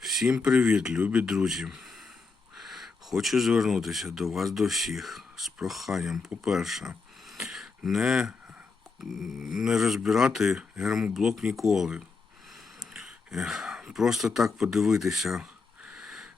Всім привіт, любі друзі. Хочу звернутися до вас до всіх з проханням, по-перше, не, не розбирати гермоблок ніколи. Просто так подивитися,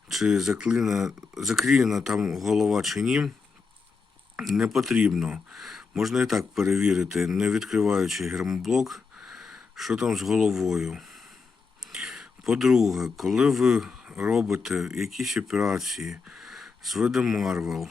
чи заклина, заклеєна там голова чи ні, не потрібно. Можна і так перевірити, не відкриваючи гермоблок, що там з головою. По-друге, коли ви робите якісь операції з ВД Марвел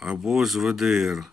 або з ВДР,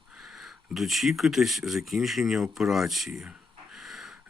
дочікуйтесь закінчення операції.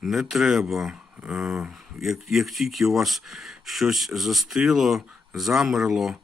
Не треба, е, як, як тільки у вас щось застило, замерло,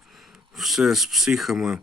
все з психами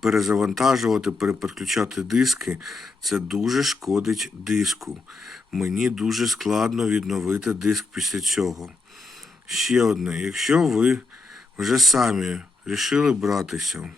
перезавантажувати, перепереключати диски, це дуже шкодить диску. Мені дуже складно відновити диск після цього. Ще одне, якщо ви вже самі рішили братися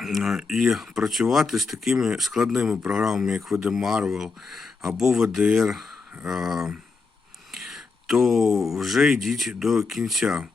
е, і працювати з такими складними програмами, як VD Marvel або VDR, е, то вже йдіть до кінця.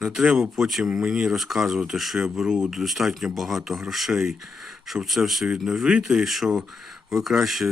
Не треба потім мені розказувати, що я беру достатньо багато грошей, щоб це все відновити, і що ви краще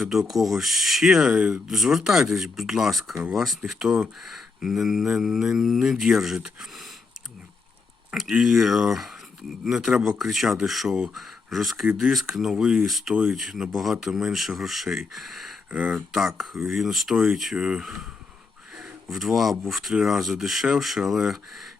е, до когось ще. Звертайтесь, будь ласка, вас ніхто не, не, не, не держить. І е, не треба кричати, що жорсткий диск новий стоїть набагато менше грошей. Е, так, він стоїть. Е, в два або в три рази дешевше, але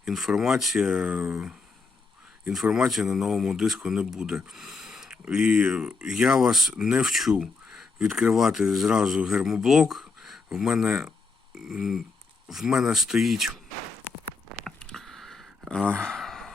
інформація, інформація на новому диску не буде. І я вас не вчу відкривати зразу гермоблок. В мене, в мене стоїть а,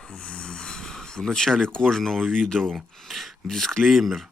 в, в началі кожного відео дисклеймер,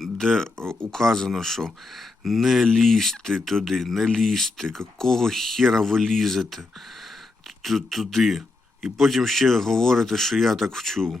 де указано, що не лізьте туди, не лізьте, якого хера ви лізете туди. І потім ще говорите, що я так вчу.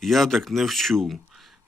Я так не вчу.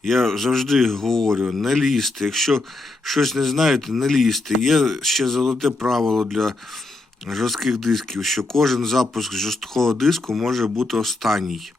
Я завжди говорю, не лізьте. Якщо щось не знаєте, не лізьте. Є ще золоте правило для жорстких дисків, що кожен запуск жорсткого диску може бути останній.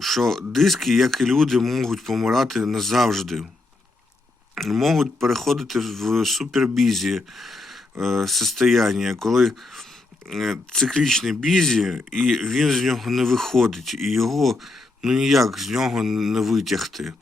Що диски, як і люди, можуть помирати назавжди. Можуть переходити в супербізі е, состояння, коли е, циклічний бізі, і він з нього не виходить, і його ну ніяк з нього не витягти.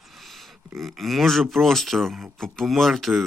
Може просто померти.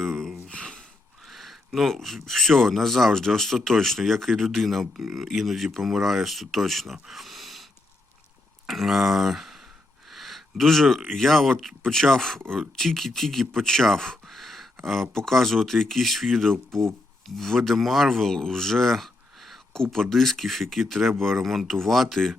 Ну, все, назавжди, остаточно, як і людина іноді помирає остаточно. Е, Дуже я от почав, тільки-тільки почав е, показувати якісь відео по VD Marvel, вже купа дисків, які треба ремонтувати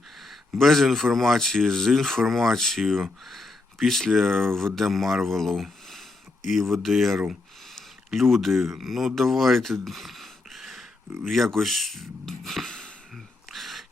без інформації, з інформацією після VD Marvel і VDR. Люди, ну давайте якось.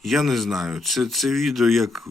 Я не знаю. Це, це відео як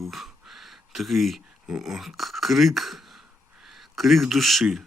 такий крик, крик душі.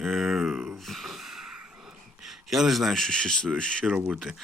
Е, я не знаю, що ще, ще робити.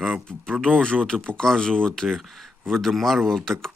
Е, Продовжувати показувати VD Marvel, так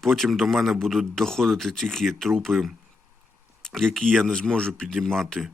потім до мене будуть доходити тільки трупи, які я не зможу підіймати.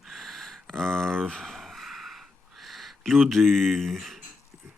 Люди,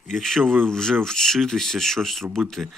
якщо ви вже вчитеся щось робити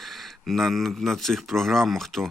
на, на, на цих програмах, то,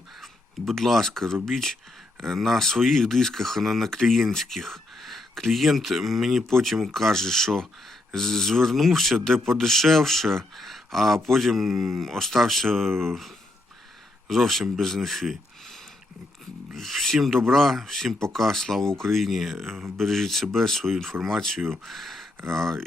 будь ласка, робіть е, на своїх дисках, а не на клієнтських. Клієнт мені потім каже, що звернувся де подешевше, а потім остався зовсім без нефі. Всім добра, всім пока, слава Україні. Бережіть себе, свою інформацію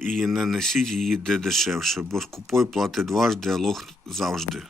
і не несіть її де дешевше, бо скупой платить дважди, а лох завжди.